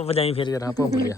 ਵਜਾਈ ਫੇਰ ਜਰਾ ਭੁੰਮ ਲਿਆ।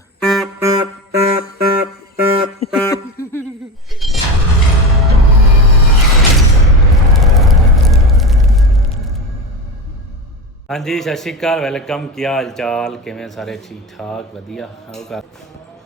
ਹਾਂਜੀ, ਸਤਿ ਸ਼੍ਰੀ ਅਕਾਲ, ਵੈਲਕਮ। ਕੀ ਹਾਲ ਚਾਲ ਕਿਵੇਂ ਸਾਰੇ? ਠੀਕ ਠਾਕ ਵਧੀਆ। ਆਓ ਕਰ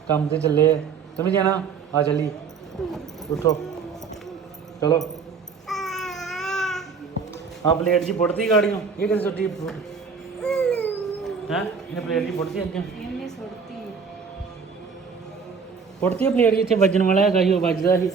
ਕੰਮ ਤੇ ਚੱਲੇ ਤੁਮ ਜਾਣਾ? ਆ ਚੱਲੀ। ਉਠੋ। ਚਲੋ। ਆ ਪਲੇਟ ਜੀ ਪੁੱਟਦੀ ਗਾੜੀਆਂ ਇਹ ਕਿਹਦੀ ਸੁੱਟੀ ਹੈ? ਪਲੇਟ ਇਹਨੇ ਸੁੱਟਤੀ। ਆ ਪਲੇਟ ਜਿੱਥੇ ਵੱਜਣ ਵਾਲਾ ਹੈਗਾ ਸੀ ਉਹ ਵੱਜਦਾ ਸੀ।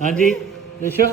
ਹਾਂਜੀ ਦੇਖੋ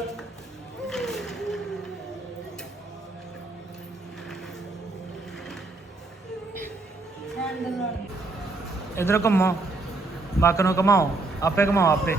ਇਧਰ ਘੁੰਮੋ। ਬੱਕ ਨੂੰ ਘਮਾਓ। ਆਪੇ ਘਮਾਓ ਆਪੇ।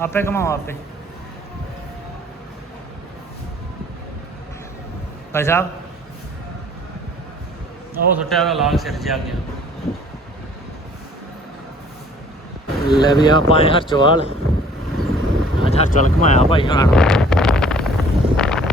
ਆਪੇ ਘਮਾਓ ਆਪੇ। ਭਾਈ ਸਾਹਿਬ। ਉਹ ਸੁੱਟਿਆ ਉਹਦਾ ਲਾਲ ਸਿਰ ਆ ਗਿਆ। ਲੈ ਵੀ ਆ ਪਾਏ ਹਰਚਵਾਲ। ਅੱਜ ਹਰਚਵਾਲ ਘਮਾਇਆ ਭਾਈ ਹਣਾ ਨੂੰ।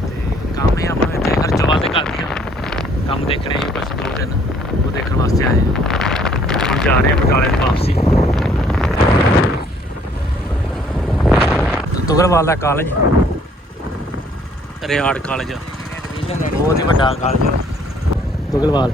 ਤੇ ਕੰਮ ਹੀ ਆਪਾਂ ਇੱਥੇ ਹਰਚਵਾਲ ਤੇ ਕਰਦੀ ਆ। ਕੰਮ ਦੇਖਣੇ ਸੀ ਬਸ ਦੋ ਦਿਨ ਉਹ ਦੇਖਣ ਵਾਸਤੇ ਆਏ। ਹੁਣ ਜਾ ਰਹੇ ਆ ਬਟਾਲੇ ਦੀ ਵਾਪਸੀ। ਤੁਗਰਵਾਲ ਦਾ ਕਾਲਜ। ਰਿਆੜ ਕਾਲਜ। ਬਹੁਤ ਹੀ ਵੱਡਾ ਕਾਲਜ ਤੁਗਲਵਾਲ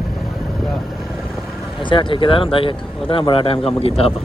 ਅੱਛਾ ਠੇਕੇਦਾਰ ਹੁੰਦਾ ਇੱਕ। ਉਹਦੇ ਨਾਲ ਬੜਾ ਟਾਈਮ ਕੰਮ ਕੀਤਾ ਆਪਾਂ।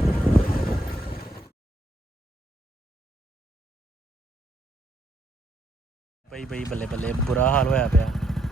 ਬਈ ਬਈ ਬੱਲੇ ਬੱਲੇ ਬੁਰਾ ਹਾਲ ਹੋਇਆ ਪਿਆ।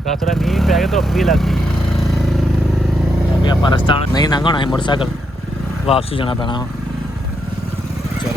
ਰਾਤ ਦਾ ਮੀਂਹ ਪੈ ਗਿਆ ਧੁੱਪ ਵੀ ਲੱਗ ਗਈ। ਵੀ ਆਪਾਂ ਰਸਤਾ ਨਹੀਂ ਲੰਘਣਾ ਹੈ ਮੋਟਰਸਾਈਕਲ। ਵਾਪਸ ਜਾਣਾ ਪੈਣਾ। ਚਲੋ।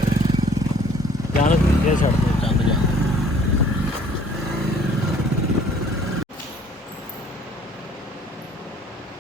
ਜਾਣ ਇਹ ਛੱਡ ਦੇ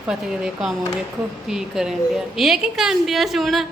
ਫਤਿਹ ਦੇ ਕੰਮ ਵੇਖੋ ਕੀ ਕਰਨ ਡਿਆ। ਇਹ ਕੀ ਕਰਨ ਡਿਆ ਸੋਹਣਾ?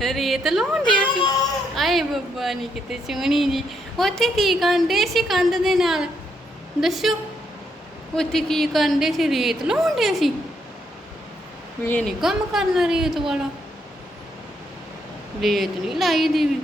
ਰੇਤ ਲਾਉਣ ਡਿਆ ਸੀ। ਆਏ ਬੱਬਾ ਨਹੀਂ ਕਿਤੇ ਸੋਹਣੀ ਜੀ। ਉੱਥੇ ਕੀ ਕਰਨ ਡੇ ਸੀ ਕੰਧ ਦੇ ਨਾਲ? ਦੱਸੋ। ਉੱਥੇ ਕੀ ਕਰਨ ਡੇ ਸੀ? ਰੇਤ ਲਾਉਣ ਡਿਆ ਸੀ? ਇਹ ਨਹੀਂ ਕੰਮ ਕਰਨਾ ਰੇਤ ਵਾਲਾ। ਰੇਤ ਨਹੀਂ ਲਾਈ ਦੀ ਵੀ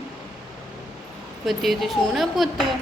ਫਤਿਹ ਤੇ ਸੋਹਣਾ ਪੁੱਤ ਵਾ।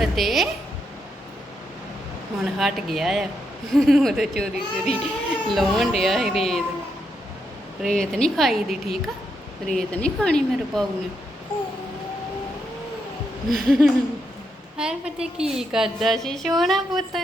ਫਤਿਹ ਹੁਣ ਹਟ ਗਿਆ ਆ। ਉਹ ਤੇ ਚੋਰੀ ਚੋਰੀ ਲਾਉਣ ਡਿਆ ਸੀ ਰੇਤ। ਰੇਤ ਨਹੀਂ ਖਾਈ ਦੀ, ਠੀਕ ਆ? ਰੇਤ ਨਹੀਂ ਖਾਣੀ ਮੇਰੇ ਪਾਉ ਨੇ। ਹਾਏ ਫਤਿਹ ਕੀ ਕਰਦਾ ਸੀ? ਸੋਹਣਾ ਪੁੱਤ।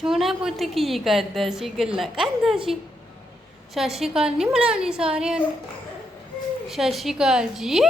ਸੋਹਣਾ ਪੁੱਤ ਕੀ ਕਰਦਾ ਸੀ? ਗੱਲਾਂ ਕਰਦਾ ਸੀ। ਸਤਿ ਸ਼੍ਰੀ ਅਕਾਲ ਨਹੀਂ ਮਿਲਾਣੀ ਸਾਰਿਆਂ ਨੂੰ। ਸਤਿ ਸ਼੍ਰੀ ਅਕਾਲ ਜੀ।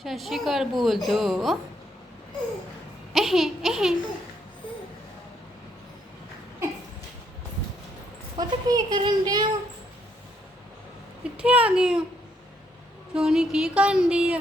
ਸਤਿ ਸ਼੍ਰੀ ਅਕਾਲ ਬੋਲ ਦੋ। ਇਹ ਕੀ ਕਰਨ ਡਿਆ ਵਾ? ਕਿੱਥੇ ਆ ਗਏ ਹੋ ਸੋਨੀ ਕੀ ਕਰਨ ਦੀ ਆ?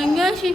ਅੰਗਾ ਸੀ।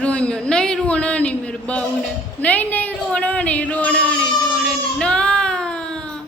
ਰੋਈਆਂ। ਨਹੀਂ ਰੋਣਾ ਨਹੀਂ ਮੇਰੇ ਬਾਬੂ ਨੇ। ਨਹੀਂ ਨਹੀਂ ਰੋਣਾ ਨਹੀਂ ਰੋਣਾ ਨਹੀਂ ਰੋਣਾ ਨਹੀਂ ਨਾ।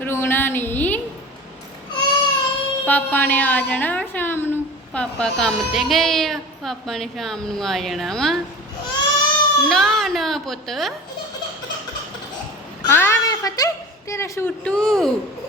ਰੋਣਾ ਨਹੀਂ ਪਾਪਾ ਨੇ ਆ ਜਾਣਾ ਪਾਪਾ ਕੰਮ ਤੇ ਗਏ ਆ, ਪਾਪਾ ਨੇ ਸ਼ਾਮ ਨੂੰ ਆ ਜਾਣਾ ਵਾ। ਨਾ ਨਾ ਪੁੱਤ। ਆ ਵੇ ਫਤਿਹ, ਤੇਰਾ ਸੂਟੂ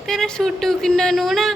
ਤੇਰਾ ਸੂਟੂ ਕਿੰਨਾ ਨੋਣਾ।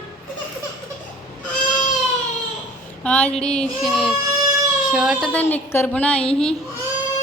ਆ ਜਿਹੜੀ ਸ਼ਰਟ ਤੇ ਨਿੱਕਰ ਬਣਾਈ ਸੀ,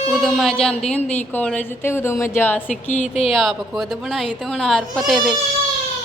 ਉਦੋਂ ਮੈਂ ਜਾਂਦੀ ਹੁੰਦੀ ਕਾਲਜ ਤੇ, ਉਦੋਂ ਮੈਂ ਜਾ ਸਿੱਖੀ ਤੇ ਆਪ ਖੁਦ ਬਣਾਈ ਤੇ ਹੁਣ ਹਰ ਫਤਿਹ ਦੇ,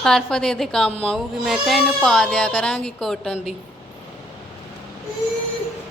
ਹਰ ਫਤਿਹ ਦੇ ਕੰਮ ਆਊਗੀ। ਮੈਂ ਕਿਹਾ ਇਹਨੂੰ ਪਾ ਦਿਆ ਕਰਾਂਗੀ ਕੋਟਨ ਦੀ।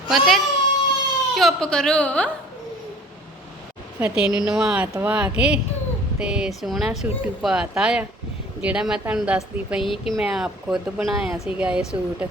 ਫਤਿਹ, ਚੁੱਪ ਕਰੋ। ਫਤਿਹ ਨੂੰ ਨਵਾ ਧਵਾ ਕੇ ਤੇ ਸੋਹਣਾ ਸੂਟ ਪਾਤਾ ਆ। ਜਿਹੜਾ ਮੈਂ ਤੁਹਾਨੂੰ ਦੱਸਦੀ ਪਈ ਕਿ ਮੈਂ ਆਪ ਖੁਦ ਬਣਾਇਆ ਸੀਗਾ ਇਹ ਸੂਟ।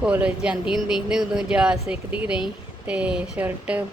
ਕਾਲਜ ਜਾਂਦੀ ਹੁੰਦੀ ਸੀ ਉਦੋਂ ਜਾ ਸਿੱਖਦੀ ਰਹੀ ਤੇ ਸ਼ਰਟ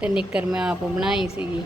ਤੇ ਨਿੱਕਰ ਮੈਂ ਆਪ ਬਣਾਈ ਸੀਗੀ।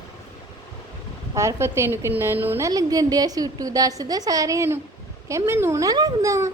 ਹਰ ਫਤਿਹ ਨੂੰ ਕਿੰਨਾ ਨੂੰ ਨਾ ਲੱਗਣ ਡਿਆ ਸੂਟੂ, ਦੱਸ ਦੋ ਸਾਰਿਆਂ ਨੂੰ। ਕਿ ਮੈਨੂੰ ਨਾ ਲੱਗਦਾ ਵਾ।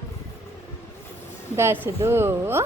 ਦੱਸ ਦੋ।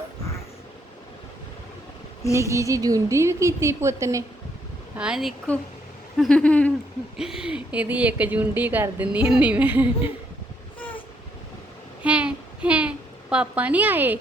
ਨਿੱਕੀ ਜੀ ਜੁੰਡੀ ਵੀ ਕੀਤੀ ਪੁੱਤ ਨੇ। ਹਾਂ ਦੇਖੋ। ਇਹਦੀ ਇੱਕ ਜੁੰਡੀ ਕਰ ਦਿੰਦੀ ਹੁੰਦੀ ਮੈਂ। ਹੈ ਹੈ, ਪਾਪਾ ਨਹੀਂ ਆਏ?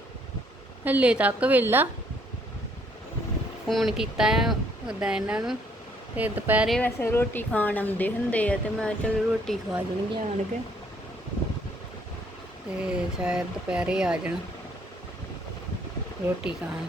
ਹੱਲੇ ਤੱਕ ਵੇਲਾ। ਫੋਨ ਕੀਤਾ ਉਦਾਂ ਇਹਨਾਂ ਨੂੰ। ਤੇ ਦੁਪਹਿਰੇ ਵੈਸੇ ਰੋਟੀ ਖਾਣ ਆਉਂਦੇ ਹੁੰਦੇ ਆ ਤੇ ਮੈਂ ਚਲੋ ਰੋਟੀ ਖਾ ਦੇਣਗੇ ਆਣ ਕੇ। ਤੇ ਸ਼ਾਇਦ ਦੁਪਹਿਰੇ ਆ ਜਾਣ। ਰੋਟੀ ਖਾਣ।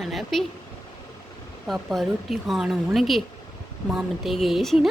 ਹਨਾ ਵੀ? ਪਾਪਾ ਰੋਟੀ ਖਾਣ ਆਉਣਗੇ। ਮਾਮ ਤੇ ਗਏ ਸੀ ਨਾ।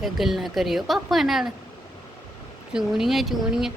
ਤੇ ਗੱਲਾਂ ਕਰਿਓ ਪਾਪਾ ਨਾਲ। ਚੂਣੀਆਂ ਚੂਣੀਆਂ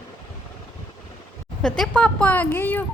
ਫਤੇ ਪਾਪਾ ਆ ਗਏ ਯੋ।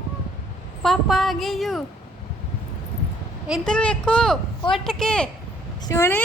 ਪਾਪਾ ਆ ਗਏ ਯੋ। ਇੱਧਰ ਵੇਖੋ, ਉੱਠ ਕੇ। ਸੁਣੇ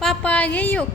ਪਾਪਾ ਆ ਗਏ ਯੋ।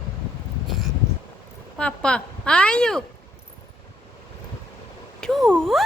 ਪਾਪਾ ਆਇਓ ਕਿਉਂ?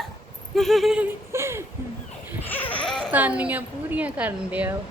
ਤਾਨੀਆਂ ਪੂਰੀਆਂ ਕਰਨ ਦਿਆ।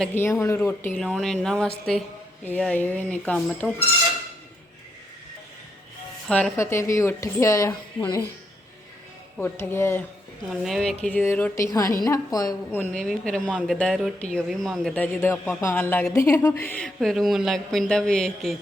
ਲੱਗੀਆਂ ਹੁਣ ਰੋਟੀ ਲਾਉਣ ਇਹਨਾਂ ਵਾਸਤੇ। ਇਹ ਆਏ ਹੋਏ ਨੇ ਕੰਮ ਤੋਂ। ਹਰ ਫਤਿਹ ਵੀ ਉੱਠ ਗਿਆ ਆ, ਹੁਣੇ ਉੱਠ ਗਿਆ ਆ। ਉਹਨੇ ਵੇਖੀ ਜਦੋਂ ਰੋਟੀ ਖਾਣੀ ਨਾ, ਆਪਾਂ ਉਹਨੇ ਵੀ ਫਿਰ ਮੰਗਦਾ ਰੋਟੀ, ਉਹ ਵੀ ਮੰਗਦਾ ਜਦੋਂ ਆਪਾਂ ਖਾਣ ਲੱਗਦੇ ਆ, ਫਿਰ ਰੋਣ ਲੱਗ ਪੈਂਦਾ ਵੇਖ ਕੇ।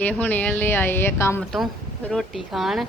ਇਹ ਹੁਣੇ ਹਲੇ ਆਏ ਆ ਕੰਮ ਤੋਂ ਰੋਟੀ ਖਾਣ।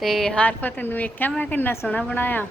ਤੇ ਹਰ ਫਤਿਹ ਨੂੰ ਵੇਖਿਆ? ਮੈਂ ਕਿੰਨਾ ਸੋਹਣਾ ਬਣਾਇਆ।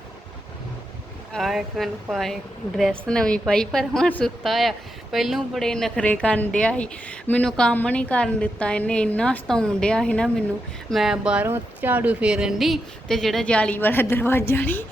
ਆਏ ਕਨ ਪਾਏ ਡਰੈਸ ਨਵੀਂ ਪਾਈ, ਪਰ ਹੁਣ ਸੁੱਤਾ ਆ। ਪਹਿਲੋਂ ਬੜੇ ਨਖਰੇ ਕਰਨ ਡਿਆ ਸੀ। ਮੈਨੂੰ ਕੰਮ ਨਹੀਂ ਕਰਨ ਦਿੱਤਾ ਇਹਨੇ, ਇੰਨਾ ਸਤਾਉਣ ਡਿਆ ਸੀ ਨਾ ਮੈਨੂੰ। ਮੈਂ ਬਾਹਰੋਂ ਝਾੜੂ ਫੇਰਨ ਦੀ ਤੇ ਜਿਹੜਾ ਜਾਲੀ ਵਾਲਾ ਦਰਵਾਜ਼ਾ ਨਹੀਂ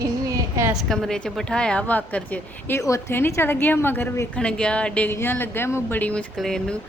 ਇਹਨੂੰ ਇਸ ਕਮਰੇ 'ਚ ਬਿਠਾਇਆ ਵਾਕਰ 'ਚ। ਇਹ ਉੱਥੇ ਨਹੀਂ ਚਲ ਗਿਆ, ਮਗਰ ਵੇਖਣ ਗਿਆ, ਡਿੱਗ ਜਾਂ ਲੱਗਾ। ਮੈਂ ਬੜੀ ਮੁਸ਼ਕਲ ਇਹਨੂੰ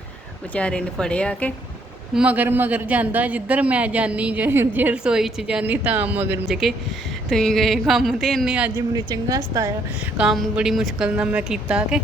ਵਿਚਾਰੇ ਨੇ ਫੜਿਆ ਕੇ। ਮਗਰ ਮਗਰ ਜਾਂਦਾ, ਜਿੱਧਰ ਮੈਂ ਜਾਨੀ, ਜੇ ਜੇ ਰਸੋਈ 'ਚ ਜਾਨੀ ਤਾਂ ਮਗਰ ਮੁਝ ਕੇ ਤੁਸੀਂ ਗਏ। ਕੰਮ ਤੇ ਇਹਨੇ ਅੱਜ ਮੈਨੂੰ ਚੰਗਾ ਸਤਾਇਆ। ਕੰਮ ਬੜੀ ਮੁਸ਼ਕਲ ਨਾਲ ਮੈਂ ਕੀਤਾ ਕਿ।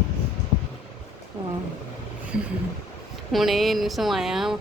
ਹੁਣ ਇਹਨੂੰ ਸਵਾਇਆ ਵਾ।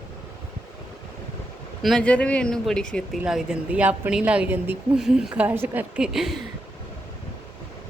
ਨਜ਼ਰ ਵੀ ਇਹਨੂੰ ਬੜੀ ਛੇਤੀ ਲੱਗ ਜਾਂਦੀ, ਆਪਣੀ ਲੱਗ ਜਾਂਦੀ ਖਾਸ ਕਰਕੇ।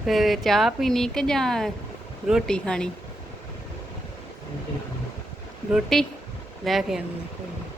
ਫਿਰ ਚਾਹ ਪੀਣੀ ਕਿ ਜਾਂ ਰੋਟੀ ਖਾਣੀ? ਰੋਟੀ? ਲੈ ਕੇ ਆਉਂਦੇ ਕੋਈ ਨੀ।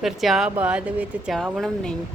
ਫਿਰ ਚਾਹ ਬਾਅਦ ਵਿੱਚ ਚਾਹ ਬਣਾਉਣੀ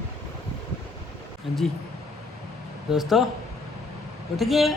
ਹਾਂਜੀ। ਦੋਸਤੋ ਉੱਠ ਗਏ?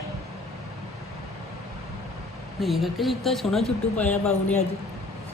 ਨਹੀਂ ਕਾਕੇ ਇੱਤਾ ਸੋਹਣਾ ਛੁੱਟੂ ਪਾਇਆ ਬਾਬੂ ਨੇ ਅੱਜ।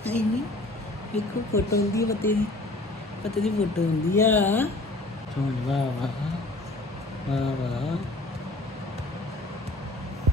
ਨਹੀਂ ਨਹੀਂ। ਵੇਖੋ ਫੋਟੋ ਹੁੰਦੀ ਹੈ ਪਤੇ ਦੀ। ਪਤੇ ਦੀ ਫੋਟੋ ਹੁੰਦੀ ਆ। ਸੋਹਣ ਵਾਹ ਵਾਹ ਵਾਹ ਵਾਹ।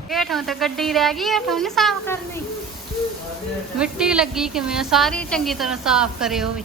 ਹੇਠੋਂ ਤੇ ਗੱਡੀ ਰਹਿ ਗਈ ਹੇਠੋਂ ਨਹੀਂ ਸਾਫ਼ ਕਰਨੀ। ਮਿੱਟੀ ਲੱਗੀ ਕਿਵੇਂ ਆ? ਸਾਰੀ ਚੰਗੀ ਤਰ੍ਹਾਂ ਸਾਫ਼ ਕਰਿਓ ਵੀ।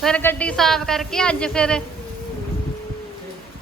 ਫਿਰ ਗੱਡੀ ਸਾਫ਼ ਕਰਕੇ ਅੱਜ ਫਿਰ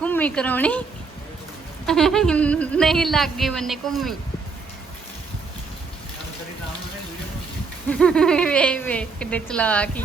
ਘੁੰਮੀ ਕਰਾਉਣੀ। ਨਹੀਂ ਲੱਗੇ ਬੰਨੇ ਘੁੰਮੀ। ਵੇ ਵੇ, ਕਿੱਡੇ ਚਲਾਕ ਹੀ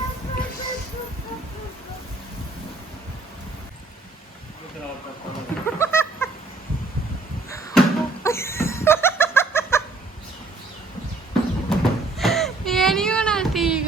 ਇਹ ਨਹੀਂ ਹੋਣਾ ਠੀਕ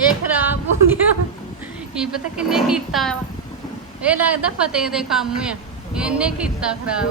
ਇਹ ਖਰਾਬ ਹੋ ਗਿਆ। ਕੀ ਪਤਾ ਕਿੰਨੇ ਕੀਤਾ ਵਾ। ਇਹ ਲੱਗਦਾ ਫਤਿਹ ਦੇ ਕੰਮ ਆ। ਇਹਨੇ ਕੀਤਾ ਖਰਾਬ।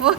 ਉਹ।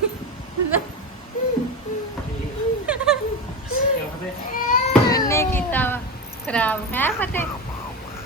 ਇਹਨੇ ਕੀਤਾ ਵਾ ਖਰਾਬ। ਹੈ ਫਤਿਹ?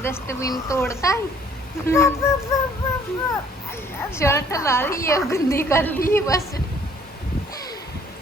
ਡਸਟਬਿਨ ਤੋੜਤਾ ਹੀ ਸ਼ਰਟ ਲਾ ਲਈ ਹੈ ਗੰਦੀ ਕਰ ਲਈ ਬਸ।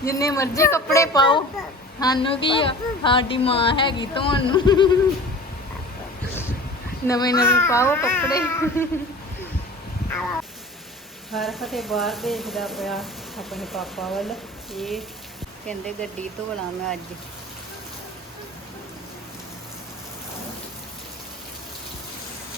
ਜਿੰਨੇ ਮਰਜ਼ੀ ਕੱਪੜੇ ਪਾਓ। ਸਾਨੂੰ ਕੀ ਆ ਸਾਡੀ ਮਾਂ ਹੈਗੀ ਤੁਹਾਨੂੰ। ਨਵੇਂ ਨਵੇਂ ਪਾਓ ਕੱਪੜੇ। ਹਰ ਫਤੇ ਬਾਹਰ ਦੇਖਦਾ ਪਿਆ ਆਪਣੇ ਪਾਪਾ ਵੱਲ। ਇਹ ਕਹਿੰਦੇ ਗੱਡੀ ਧੋ ਲਾਂ ਮੈਂ ਅੱਜ।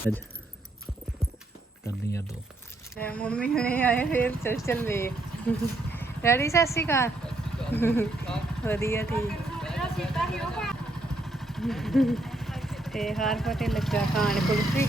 ਅੱਜ ਕਰਨੀ ਆ ਦੋ ਮੰਮੀ ਹੁਣੇ ਆਏ ਫੇਰ ਚੱਲ ਚੱਲੇ ਡੈਡੀ ਸਤਿ ਸ਼੍ਰੀ ਅਕਾਲ। ਵਧੀਆ ਠੀਕ। ਤੇ ਹਰ ਫਤੇ ਲੱਗਾ ਖਾਣ ਕੁਲਫੀ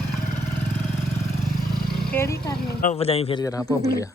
ਕਿਹੜੀ ਕਰਨੀ ਆ ਵਜਾਈ ਫਿਰ ਜਰਾ ਭੁੰਮ ਲਿਆ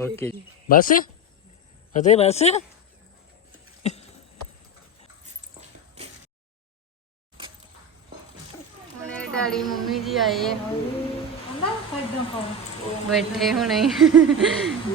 ਓਕੇ ਬਸ? ਫਤਿਹ ਬਸ? ਹੁਣੇ ਡੈਡੀ ਮੰਮੀ ਜੀ ਆਏ। ਆ ਬੈਠੇ ਹੁਣੇ।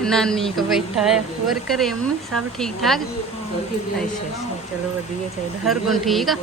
ਨਾਨੀ ਕੋ ਬੈਠਾ ਆ। ਹੋਰ ਘਰੇ ਮੰਮੀ ਸਭ ਠੀਕ ਠਾਕ? ਅੱਛਾ ਅੱਛਾ, ਚਲੋ ਵਧੀਆ ਚਾਹੀਦਾ। ਹਰ ਗੁਣ ਠੀਕ ਆ?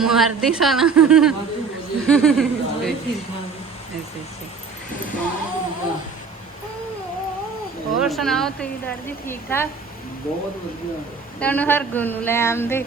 ਮਾਰਦੀ ਸਾਨਾ ਅੱਛਾ ਅੱਛਾ ਹੋਰ ਸੁਣਾਓ, ਤੁਸੀਂ ਡਰ ਜੀ ਠੀਕ ਠਾਕ? ਬਹੁਤ ਵਧੀਆ ਤੁਹਾਨੂੰ ਹਰ ਗੁਣ ਨੂੰ ਲੈ ਆਂਦੇ।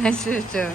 ਅੱਛਾ ਅੱਛਾ।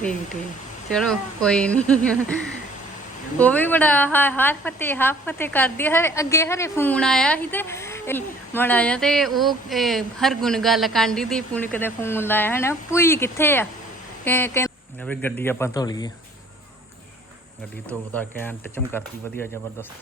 ਠੀਕ ਠੀਕ। ਚਲੋ ਕੋਈ ਨਹੀਂ। ਉਹ ਵੀ ਬੜਾ ਹਾ- ਹਰ ਫਤੇ ਹਰ ਫਤੇ ਕਰਦੀ ਹੈ ਅੱਗੇ ਹਰੇ ਫੋਨ ਆਇਆ ਸੀ ਤੇ ਮੜਾ ਜਾ ਤੇ ਉਹ ਇਹ, ਹਰਗੁਣ ਗੱਲ ਕਾਂਡੀ ਦੀ ਪੁਣ ਕਦੇ ਫੋਨ ਲਾਇਆ ਹਨਾ ਭੂਈ ਕਿੱਥੇ ਆ? ਕਿ ਵੀ ਗੱਡੀ ਆਪਾਂ ਧੋ ਲਈਏ। ਗੱਡੀ ਧੋਦਾ ਕੈਂਟ ਚਮਕਰਤੀ ਵਧੀਆ ਜ਼ਬਰਦਸਤ।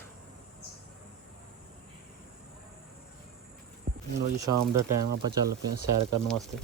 ਲੋ ਜੀ ਸ਼ਾਮ ਦਾ ਟਾਈਮ ਆਪਾਂ ਚੱਲ ਪਏ ਸੈਰ ਕਰਨ ਵਾਸਤੇ।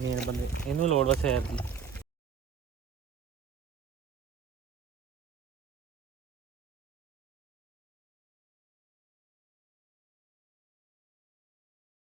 ਮੇਨ ਬੰਦੇ ਇਹਨੂੰ ਲੋੜ ਵਾ ਸੈਰ ਦੀ